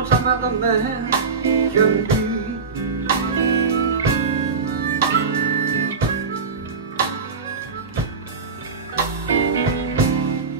know some other man can be.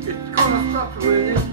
It's gonna stop raining.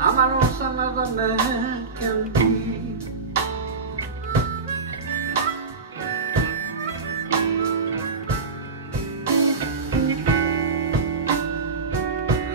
I'm I know some other man can be.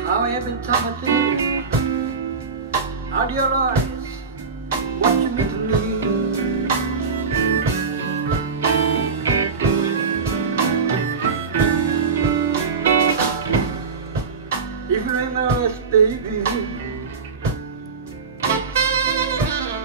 How every time I think I realize what you mean to me. If you remember this, baby,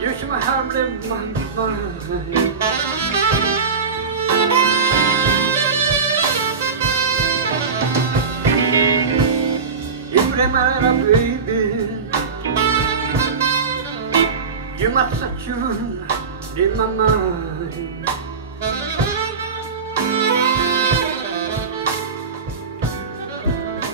you should have lived my mind. Remember, must in my mind.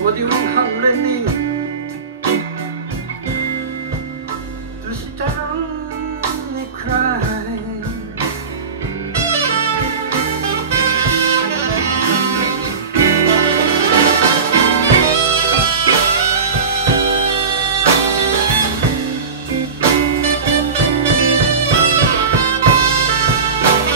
What you let me to sit down and cry.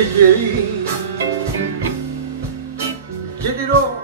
Jerry, Jerry, Jerry. Jerry, ro,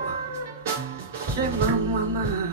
say mama.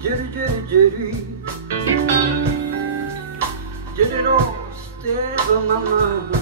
Jerry, Jerry, Jerry. Jerry, ro, stay on my